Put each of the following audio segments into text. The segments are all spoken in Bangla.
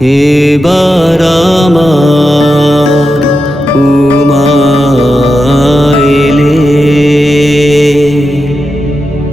এবার আমার উমা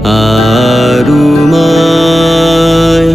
আর উমায়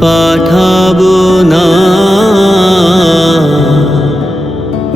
পাঠাবো না।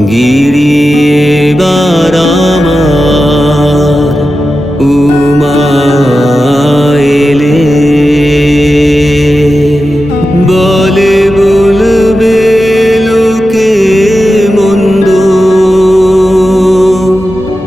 গিরিয়ে বার আমার উমা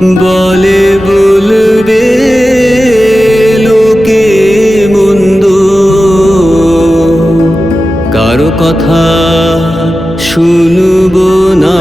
বলে বলবে লোকে মন্দ। কারও কথা শুনব না।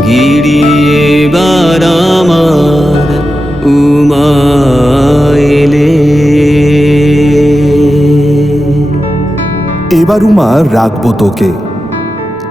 গিরিয়ে বার আমার উমা এলে। এবার উমা রাখব তোকে।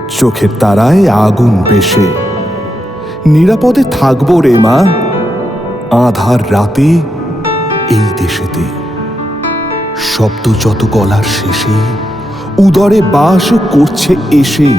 চোখের তারায় আগুন বেশে নিরাপদে থাকব রে মা। আধার রাতে এই দেশেতে। শব্দ যত গলার শেষে, উদরে বাস করছে এসে।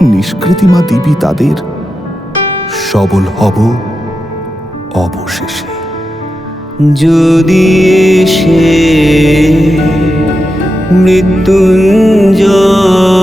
নিষ্কৃতিমা দিবি তাদের। সবল হব অবশেষে। যদি সে মৃত্যুঞ্জয়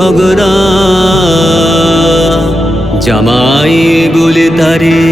ঝগড়া জামাই বলে তারে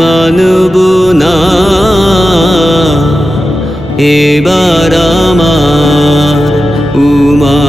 মানব না। এবার আমার উমা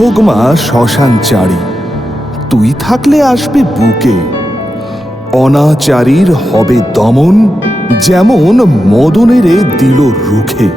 হোক মা শ্মশান চারি। তুই থাকলে আসবে বুকে। অনাচারীর হবে দমন, যেমন মদনেরে দিল রুখে।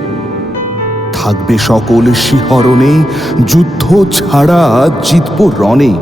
থাকবে সকল শিহরণে, যুদ্ধ ছাড়া জিতব রণে।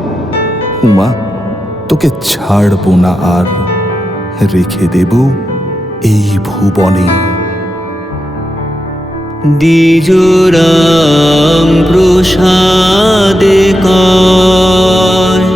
উমা, তোকে ছাড়ব না আর, রেখে দেব এই ভুবনে। দ্বিজরাম প্রসাদে কয়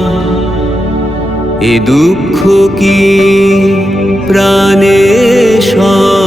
এ দুঃখ কি প্রাণে সয়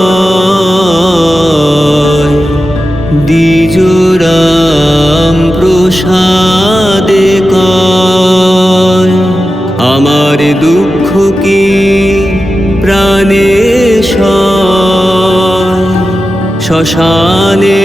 শ্মশানে,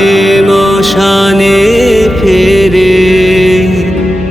মশানে ফেরে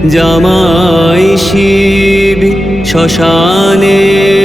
জামাই শিব, শ্মশানে,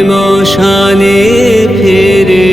মশানে ফেরে।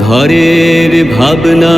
ঘরের ভাবনা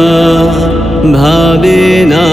ভাবে না।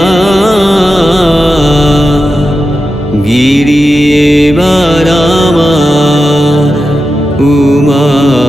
গিরিয়ে বার আমার উমা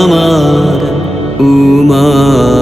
আমার উমা।